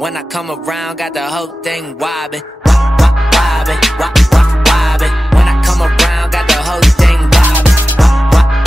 When I come around, got the whole thing wobbin'. Wobbin', wobbin', wobbin'. When I come around, got the whole thing wobbin'.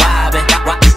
Wobbin', wobbin',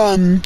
wobbin'.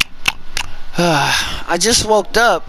I just woke up.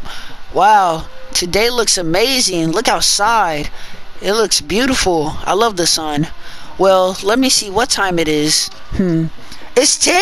Wow, today looks amazing. Look outside. It looks beautiful. I love the sun. Well, let me see what time it is. Hmm. It's 10?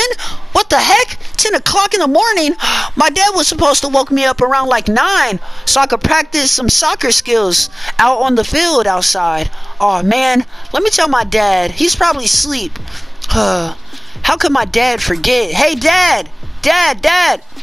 What the heck? 10 o'clock in the morning? My dad was supposed to woke me up around like 9 so I could practice some soccer skills out on the field outside. Oh man, let me tell my dad. He's probably asleep. How could my dad forget? Hey dad! Dad, dad!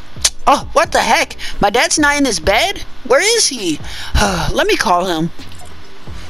Oh, what the heck? My dad's not in his bed? Where is he? let me call him.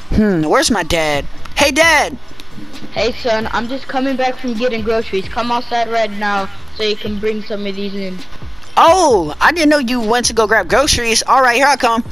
Hmm, where's my dad? Hey dad! Hey son, I'm just coming back from getting groceries. Come outside right now so you can bring some of these in. Oh, I didn't know you went to go grab groceries. Alright, here I come.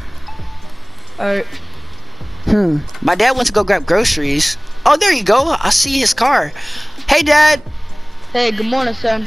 Alright. Hmm, my dad went to go grab groceries. Oh, there you go. I see his car. Hey dad! Hey, good morning son.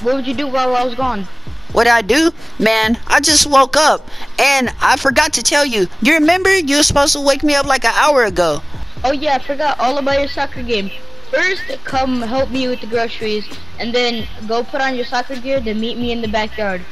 What would you do while I was gone? What did I do? Man, I just woke up. And I forgot to tell you. You remember you were supposed to wake me up like an hour ago. Oh yeah, I forgot all about your soccer game. First, come help me with the groceries, and then go put on your soccer gear, then meet me in the backyard.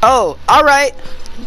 Oh, alright.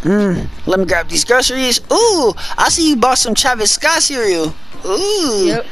Mm, let me grab these groceries. Ooh, I see you bought some Travis Scott cereal. Ooh. Yep.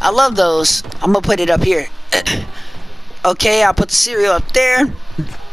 I love those. I'm gonna put it up here. okay, I'll put the cereal up there.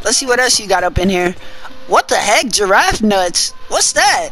Let's see what else you got up in here. What the heck? Giraffe nuts? What's that?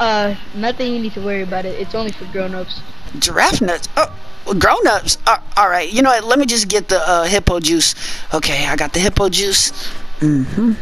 Uh, nothing you need to worry about it. It's only for grown-ups. Giraffe nuts? Oh, grown-ups? Uh, all right. You know what? Let me just get the uh, hippo juice. Okay, I got the hippo juice. Mm-hmm.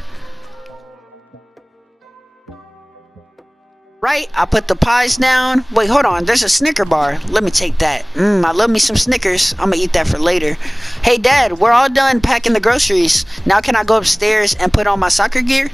Right, I put the pies down. Wait, hold on. There's a Snicker bar. Let me take that. Mmm, I love me some Snickers. I'm gonna eat that for later. Hey, Dad, we're all done packing the groceries. Now can I go upstairs and put on my soccer gear?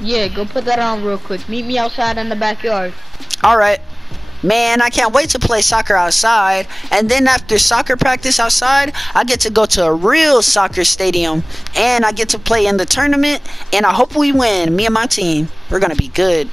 Yeah, go put that on real quick. Meet me outside in the backyard. All right. Man, I can't wait to play soccer outside. And then after soccer practice outside, I get to go to a real soccer stadium. And I get to play in the tournament. And I hope we win, me and my team. We're going to be good.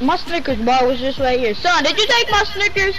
My Snickers bar was just right here. Son, did you take my Snickers?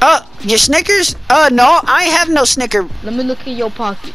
Uh, your Snickers? Uh, no, I have no Snicker. Let me look in your pockets.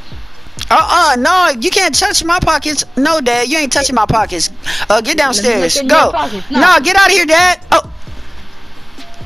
Uh-uh, no, you can't touch my pockets. No, Dad, you ain't touching my pockets. Uh, get downstairs. Go. No. no, get out of here, Dad. Oh.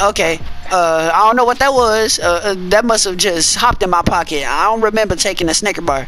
Okay. Uh, I don't know what that was. Uh, uh, that must have just hopped in my pocket. I don't remember taking a Snicker bar.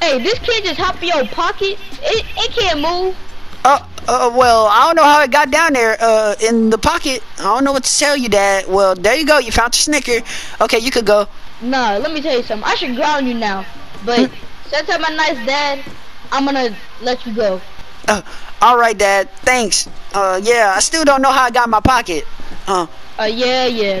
Hey, this kid just hopped in your pocket. It, it can't move. Uh, uh, well, I don't know how it got down there, uh, in the pocket. I don't know what to tell you, Dad. Well, there you go. You found your Snicker. Okay, you could go. Nah, let me tell you something. I should ground you now. But since I'm a nice dad, I'm gonna let you go. Uh, all right, Dad. Thanks. Uh, yeah, I still don't know how I got in my pocket. Uh. Uh, yeah, yeah.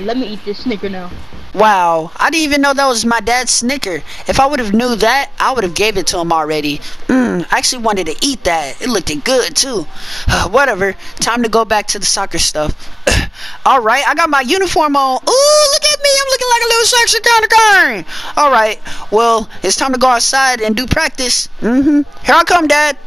Let me eat this Snicker now. Wow, I didn't even know that was my dad's Snicker. If I would have knew that, I would have gave it to him already. Mmm, I actually wanted to eat that. It looked good too. Whatever. Time to go back to the soccer stuff. All right, I got my uniform on. Ooh, look at me. I'm looking like a little sexy kind of guy. All right, well, it's time to go outside and do practice. Mm-hmm. Here I come, Dad.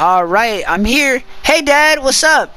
All right, I'm here. Hey, Dad, what's up?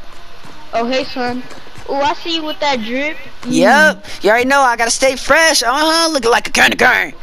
Oh, hey, son. Oh, I see you with that drip. Mm. Yep. You already know I gotta stay fresh. Uh huh. Looking like a kind of guy.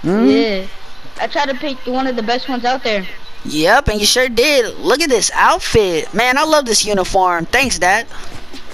Mm. Yeah. I tried to pick one of the best ones out there. Yep, and you sure did. Look at this outfit. Man, I love this uniform. Thanks, Dad.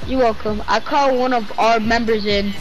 You're welcome. I called one of our members in.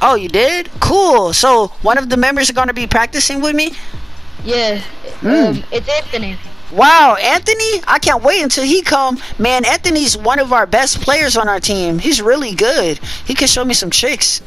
Oh, you did? Cool. So, one of the members are going to be practicing with me? Yeah. Mm. Um, it's Anthony. Wow, Anthony? I can't wait until he come. Man, Anthony's one of our best players on our team. He's really good. He can show me some tricks.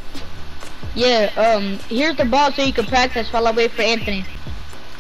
Yeah, um, here's the ball so you can practice while I wait for Anthony.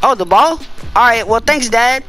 Oh, the ball? Alright, well, thanks, Dad.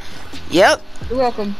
Yep. You're welcome.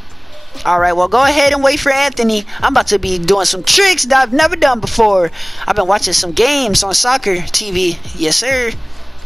Alright, well, go ahead and wait for Anthony. I'm about to be doing some tricks that I've never done before. I've been watching some games on soccer TV. Yes, sir.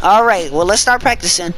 Alright, well, let's start practicing.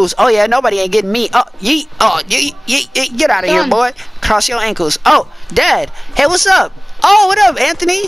Moves. Oh yeah, nobody ain't getting me. Oh, yeet. Oh, yeet, yeet, yeet. Get out of here, boy. Cross your ankles. Oh, Dad. Hey, what's up? Oh, what up, Anthony?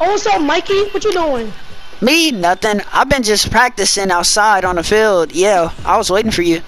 Oh, what's up, Mikey? What you doing? Me? Nothing. I've been just practicing outside on the field. Yeah, I was waiting for you.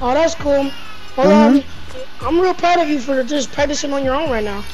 Oh, that's cool. Well, um, I'm real proud of you for just practicing on your own right now.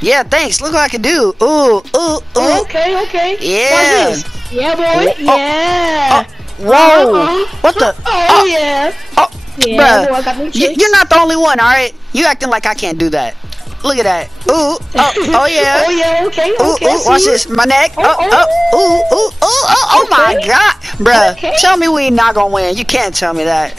Yeah, thanks. Look what I can do. Ooh, ooh, ooh. Oh, okay, okay. Yeah. Yeah, boy. Oh, yeah. Whoa. Uh-huh. What the? Oh, yeah. Oh, Yeah, boy, I bruh. You're not the only one, all right? You acting like I can't do that. Look at that. Ooh. Oh, oh yeah. oh, yeah, okay, Ooh, okay. Ooh, watch this. My neck. Oh, Oh, oh, ooh, ooh, ooh, oh, oh my Okay. God. Bruh, Okay. tell me we not gonna win. You can't tell me that.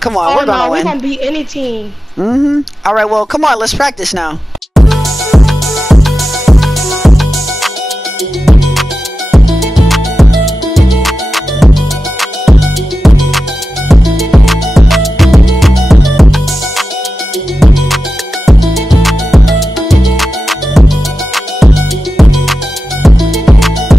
Come on, Oh, we're gonna no, we're win. gonna beat any team. Mm-hmm. All right, well, come on, let's practice now.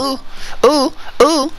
Ooh, ooh, ooh.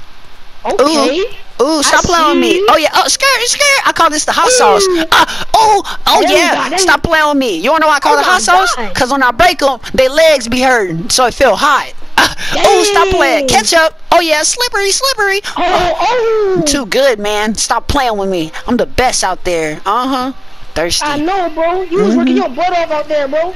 Okay. Ooh, stop playing with me. Oh yeah, oh skirt, skirt. I call this the hot sauce. Uh, oh, oh There yeah. Stop playing with me. You wanna know why I call Oh it hot sauce? God. Cause when I break them, they legs be hurting, so it feel hot. Uh, oh, stop playing. Ketchup. Oh yeah, slippery, slippery. Oh, oh. Too good, man. Stop playing with me. I'm the best out there. Uh huh. Thirsty. I know, bro. You was Mm-hmm. working your butt off out there, bro.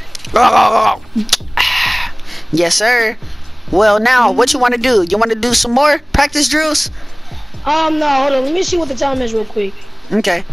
yes, sir. Well, now what you want to do? You want to do some more practice drills? Um, no, hold on. Let me see what the time is real quick. Okay.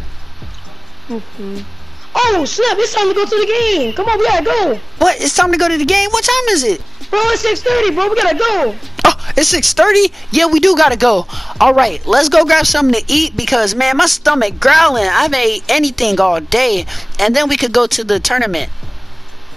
Oh, snap. It's time to go to the game. Come on, we gotta go. What? It's time to go to the game. What time is it? Bro, it's 6.30, bro. We gotta go. Oh, it's 6:30. Yeah, we do gotta go. All right, let's go grab something to eat because man, my stomach growling. I haven't ate anything all day, and then we could go to the tournament.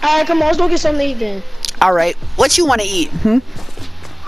All right, come on. Let's go get something to eat then. All right, what you want to eat? Hmm?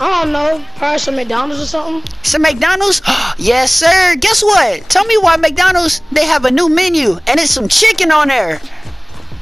I don't know. Probably some McDonald's or something. Some McDonald's? yes, sir. Guess what? Tell me why McDonald's they have a new menu and it's some chicken on there.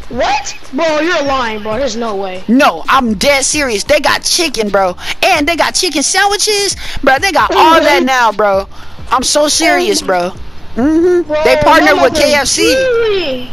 What? Bro, you're lying, bro. There's no way. No, I'm dead serious. They got chicken, bro, and they got chicken sandwiches, bro. They got all that now, bro. I'm so serious, bro. Mhm. They partnered with KFC.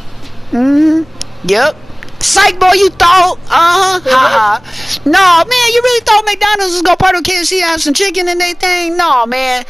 Mhm. Yep. Psych boy, you thought? Uh huh. Ha ha. No, man, you really thought McDonald's was gonna partner with KFC and have some chicken in their thing? No, man.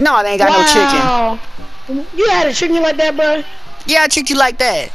No, they ain't got no chicken. wow. You had a chicken like that, bro? Yeah, I treat you like that.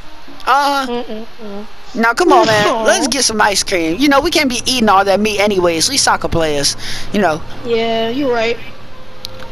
Uh huh. Now come on, man. No. Let's get some ice cream. You know we can't be eating all that meat anyways. We soccer players. You know. Yeah, you're right.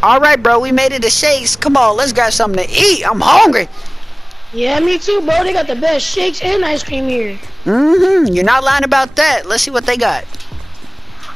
All right, bro. We made it to Shakes. Come on, let's grab something to eat. I'm hungry. Yeah, me too, bro. They got the best shakes and ice cream here. Mm-hmm. You're not lying about that. Let's see what they got.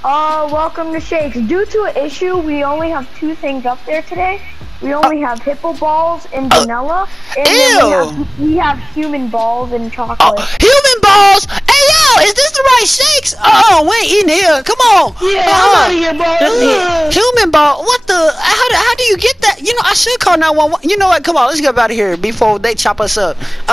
Uh, welcome to Shakes. Due to an issue, we only have two things up there today. We only have hippo balls and Oh. vanilla, and then we Ew. have, we have human balls and chocolate. Oh, human balls. Hey yo, is this the right Shakes? Oh, we ain't eating here. Come on. Yeah, Uh-uh. I'm out of here, bro. Human ball. What the? How do, how do you get that? You know, I should call 911. You know what? Come on, let's get out of here before they chop us up. Uh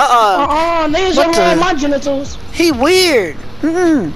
uh Uh-uh, niggas What don't the- my genitals. He weird. Mm-mm.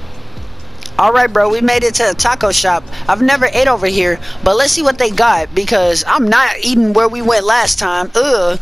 All right, bro. We made it to a taco shop. I've never ate over here, but let's see what they got because I'm not eating where we went last time. Ugh.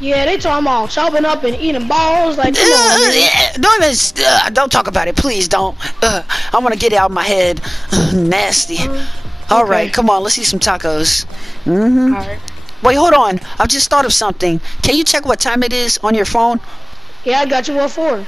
Yeah, they talking about chopping up and eating balls. Like, come on, man. yeah, don't even. Uh, don't talk about it, please. Don't. Uh, I want to get it out of my head. Ugh, nasty. All okay. right, come on. Let's eat some tacos. Mm-hmm. Alright. Wait, hold on. I've just thought of something. Can you check what time it is on your phone? Yeah, I got you. What for?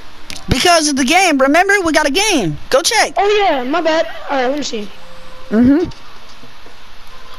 Because of the game. Remember, we got a game. Go check. Oh, yeah, my bad. Alright, let me see. Mm-hmm.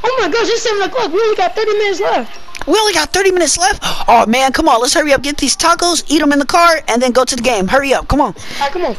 Oh my gosh, it's 7 o'clock. We only got 30 minutes left. We only got 30 minutes left. Oh man, come on. Let's hurry up. Get these tacos, eat them in the car, and then go to the game. Hurry up. Come on. Alright, come on.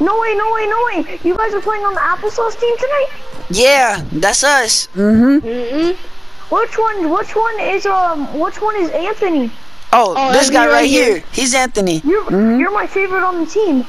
No way, no way, no way! You guys are playing on the applesauce team tonight? Yeah, that's us. Mm-hmm. Mm-mm. Which one? Which one is um? Which one is Anthony? Oh, Oh, this guy right right here. here. He's Anthony. You're Mhm. you're my favorite on the team.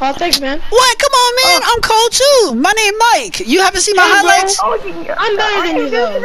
Oh, thanks, man. What? Come on, man. I'm cold too. My name Mike. You haven't seen my Hey, highlights? Oh, you, I'm better than you you, new to though.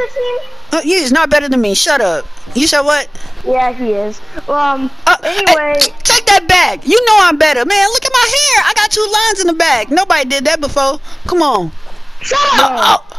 the? Uh, you is not better than me. Shut up. You said what? Yeah, he is. Um. Uh, hey, anyway, take that back. You know I'm better, man. Look at my hair. I got two lines in the back. Nobody did that before. Come on. Shut Oh, up.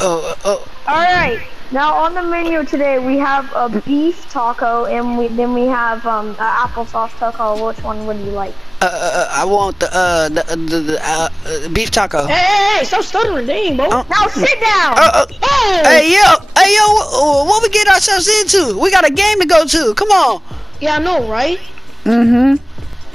oh, oh, oh. all right. Now on the menu today we have a beef taco and we then we have um a applesauce taco. Which one would you like? Uh, uh, uh, I want the uh the uh, the, the uh, uh, beef taco. Hey, hey, hey, stop stuttering, dang, bro. Oh. Now sit down. Uh, uh, Oh, hey yo, hey yo, what, what we get ourselves into? We got a game to go to. Come on. yeah, I know, right? Mm-hmm.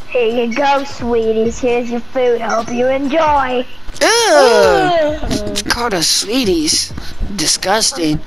Here you go, sweeties. Here's your food. Hope you enjoy. Ugh. Uh, Called us sweeties. Disgusting.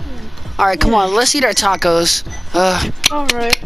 All right, come on. Let's eat our tacos. Uh, all right.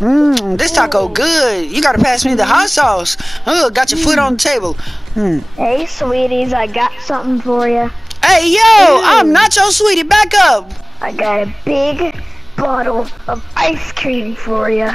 Mmm, this taco good. You gotta pass me the hot sauce. Ugh, got your foot on the table. Hmm. Hey, sweeties, I got something for you. Hey yo, I'm not your sweetie. Back up. I got a big bottle of ice cream for you.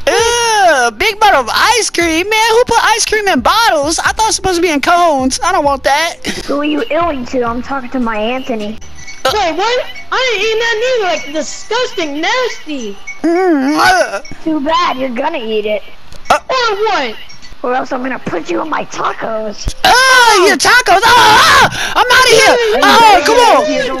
Ugh, big bottle of ice cream, man. Who put ice cream in bottles? I thought it was supposed to be in cones. I don't want that. Who are you illing to? I'm talking to my Anthony. Wait, what? I ain't eating that neither. Like disgusting, nasty. Mm, uh, Too bad, you're gonna eat it. Or what? Or else I'm gonna put you in my tacos. uh, your tacos. Ah, ah, I'm out of here. Oh, come on.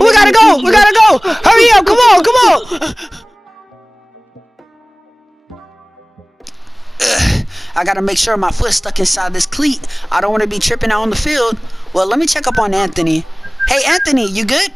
We gotta go. We gotta go. Hurry up. Come on. Come on. Ugh, I gotta make sure my foot's stuck inside this cleat. I don't want to be tripping out on the field. Well, let me check up on Anthony. Hey, Anthony, you good?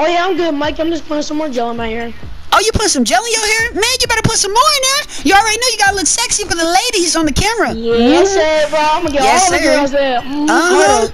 Oh yeah, I'm good, Mike. I'm just putting some more gel in my hair. Oh, you put some gel in your hair? Man, you better put some more in there. You already know you gotta look sexy for the ladies on the camera. Yes, sir, bro. I'm gonna get Yes, all the sir. girls there. Mm, Uh-huh.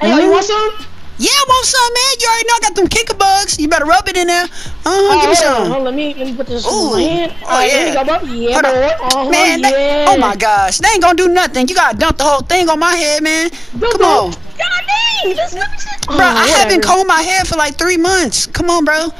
Hey, yo, you want some? Yeah, I want some, man. You already know I got them kicker bugs. You better rub it in there. Uh-huh, Oh, give me some. on, let me let me put this Ooh. in my. Oh, Alright, yeah. Go. Yeah, Hold on. boy. Uh-huh, Man, yeah. oh my gosh. They ain't gonna do nothing. You gotta dump the whole thing on my head, man. Bro, Come bro. on. God dang, this let me see. Bro, Oh, I haven't combed my hair for like three months. Come on, bro.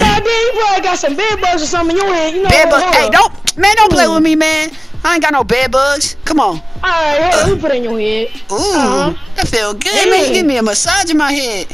You probably got some bed bugs or something in your head. You know. Bed bugs. Hey, don't, man, don't play with me, man. I ain't got no bed bugs. Come on. Alright, hold on. Let me put it in your head. Ooh, Uh-huh. that feel good, man. Give me a massage in my head.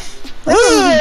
Ugh,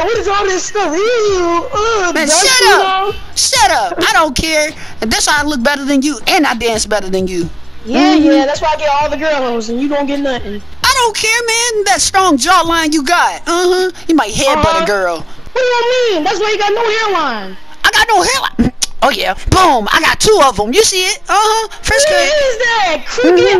what is all this stuff? Ugh, Man, shut up. though. Shut up. I don't care. And that's why I look better than you, and I dance better than you. Yeah, yeah, that's why I get all the girl hoes and you don't get nothing. I don't care, man. That strong jawline you got. Uh huh. You might headbutt Uh-huh. a girl. What do you mean? That's why you got no hairline. I got no hairline. Oh yeah. Boom. I got two of them. You see it? Uh huh. First What is that? Crooked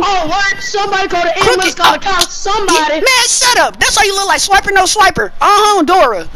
alert. Somebody call the ambulance, call the oh. cops, somebody. Yeah, man, shut up. That's why you look like Swiper No Swiper. Uh huh, Dora.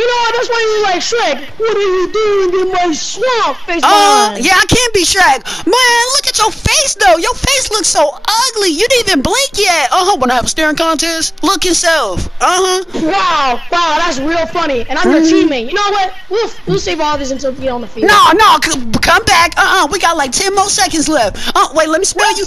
You know what? That's why you like Shrek. What are you doing in my swamp face Uh, yeah, I can't be Shrek. Man, look at your face though. Your face looks so ugly. You didn't even blink yet. Uh huh. Wanna have a staring contest? Look yourself. Uh huh. Wow, wow, that's real funny. And I'm your teammate. You know what? We'll, we'll save all this until we get on the field. No, no, come back. Uh uh We got like 10 more seconds left. Uh, wait, let me smell you.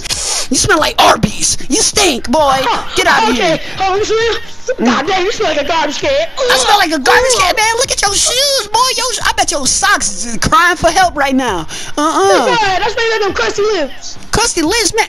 You smell like Arby's. You stink, boy. Get out of okay. here. Oh, you smell? God damn, you smell like a garbage can. I smell like a garbage can, man. Look at your shoes, boy. Yo, I bet your socks is crying for help right now. Uh uh Yeah, that's why you got them crusty lips. Crusty lips, man.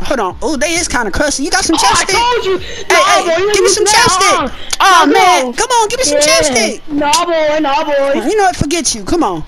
Hold on. Oh, they is kind of crusty. You got some Oh, I told you. Hey, no, hey, boy, you give me some chapstick. uh-uh. Oh, No, man. no. Come on, give me some Yeah. chapstick. No, boy, no, boy. You know what? Forget you. Come on.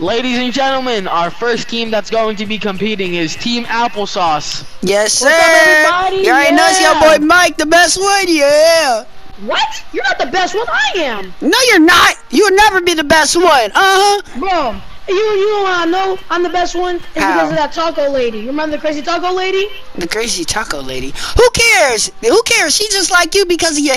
Ladies and gentlemen, our first team that's going to be competing is Team Applesauce. Yes, sir. What's up, everybody? You already know it's your boy Mike, the best one. Yeah. What? You're not the best one. I am. No, you're not. You'll never be the best one. Uh huh. Bro, you you know I know I'm the best one? It's How? because of that taco lady. You remember the crazy taco lady? The crazy taco lady. Who cares? Who cares? She just like you because of your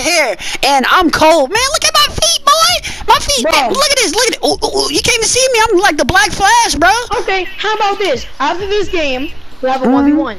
hair. And I'm cold. Man, look at my feet, boy. My feet. Bro. Man, look at this. Look at it. Ooh, ooh, ooh. You can't even see me. I'm like the Black Flash, bro. Okay, how about this? After this game, we'll have a Mm-hmm. 1v1.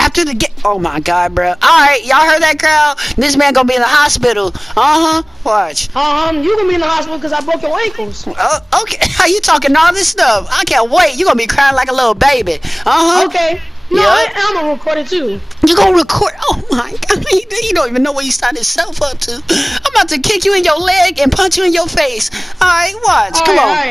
After the get. Oh my God, bro. All right, y'all heard that crowd? This man gonna be in the hospital. Uh huh. Watch. Um, you gonna be in the hospital because I broke your ankles. Uh, okay. How you talking all this stuff? I can't wait. You gonna be crying like a little baby. Uh huh. Okay. No, Yeah. I, I'm gonna record it too. You gonna record? Oh my god! He, he don't even know what he signed himself up to. I'm about to kick you in your leg and punch you in your face. All right, watch. Come All on. all right,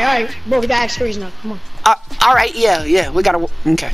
all right. Bro, we got X-rays now. Come on. Uh, all right, yeah, yeah. We gotta. Okay.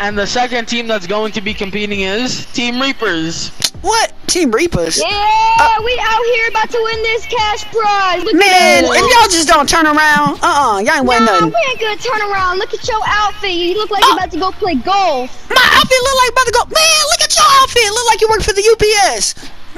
And the second team that's going to be competing is Team Reapers. What? Team Reapers? Yeah, uh, we out here about to win this cash prize. Look Man, at if y'all just don't turn around, uh-uh, y'all ain't winning Nah, nothing. we ain't gonna turn around. Look at your outfit. You look like Oh. you're uh, about to go play golf. My outfit look like about to go. Man, look at your outfit. Look like you work for the UPS.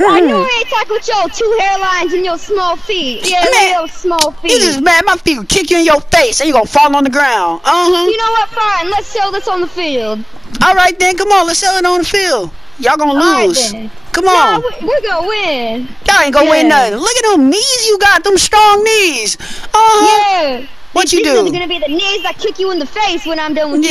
I know Mm. we ain't talking with your two hairlines and your small feet. Yeah, Man, your small feet. You just man, my feet will kick you in your face and you gonna fall on the ground. Uh-huh. You know what? Fine. Let's sell this on the field. All right then, come on, let's sell it on the field. Y'all gonna right, lose. Come on. we- we're gonna win. Y'all ain't gonna win nothing. Look at them knees you got, them strong knees. Uh-huh. Yeah. What you These do? are gonna be the knees that kick you in the face when I'm done with you.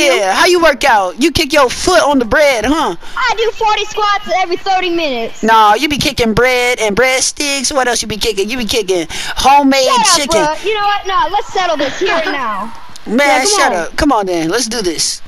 Yeah, how you work out? You kick your foot on the bread, huh? I do 40 squats every 30 minutes. No, you be kicking bread and bread sticks. What else you be kicking? You be kicking homemade Shut up, chicken. bruh. You know what? Nah, let's settle this here and now. Man, Yeah, come shut on. up. Come on then, let's do this.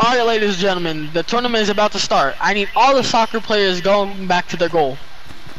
All right, ladies and gentlemen, the tournament is about to start. I need all the soccer players going back to their goal.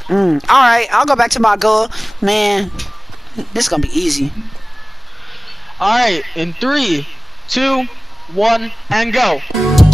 Mm, all right, I'll go back to my goal. Man, this is gonna be easy. All right, in three, two, one, and go.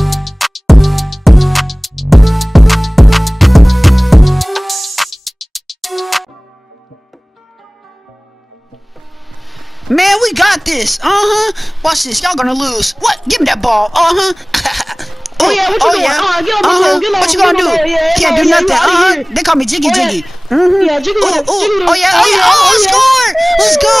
Huh. Watch this. Y'all gonna lose. What? Give me that ball. Uh huh. Oh, yeah, what you doing? Uh, get on uh-huh. ball, get on- What you gonna do? the yeah, Can't yeah, do yeah, nothing. Uh huh. here. They call me Jiggy Oh, yeah. Jiggy. Mm-hmm. Yeah, jiggle Ooh, it, ooh. Oh yeah. Oh Oh, yeah. yeah, Oh, oh, yeah. score. Let's go.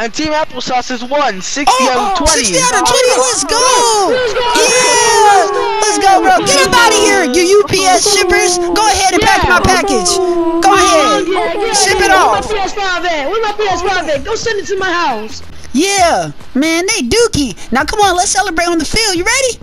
And Team Applesauce has won 60 Oh, out of 20. 60 out of 20. Let's go. Let's go. Yeah. Let's go, bro. Get up out of here, you UPS shippers. Go ahead and pack my package. Go ahead. Yeah, yeah, Ship yeah. it off. Where's my PS5 at? Where's my PS5 at? Go send it to my house. Yeah, man, they dookie. Now come on, let's celebrate on the field. You ready?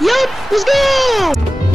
Yup, let's go.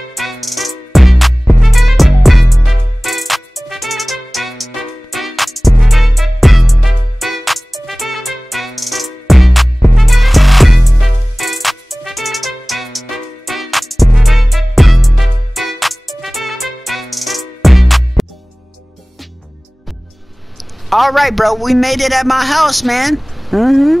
All right, bro. We made it at my house, man. Mm-hmm.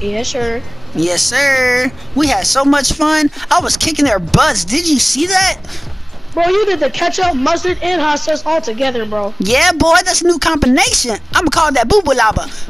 Yeah, sure. Yes, sir. We had so much fun. I was kicking their butts. Did you see that? Bro, you did the ketchup, mustard, and hot sauce all together, bro. Yeah, boy, that's a new combination. I'ma call that boo boo.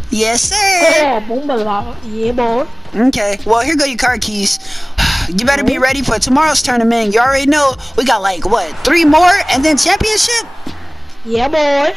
Yes, sir. Oh, boom, blah, Yeah, boy. Okay. Well, here go your car keys. You better be ready for tomorrow's tournament. You already know we got like what three more and then championship. Yeah, boy.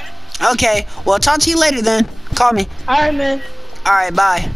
Okay. Well, talk to you later then. Call me. All right, man. All right. Bye.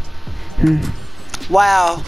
Hmm. Wow.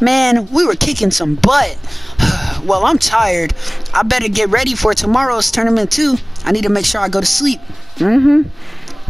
Man, we were kicking some butt. well, I'm tired. I better get ready for tomorrow's tournament too. I need to make sure I go to sleep. Mm-hmm.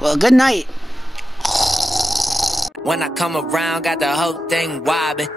Well, good night. When I come around, got the whole thing wobbin'.